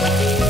Bye.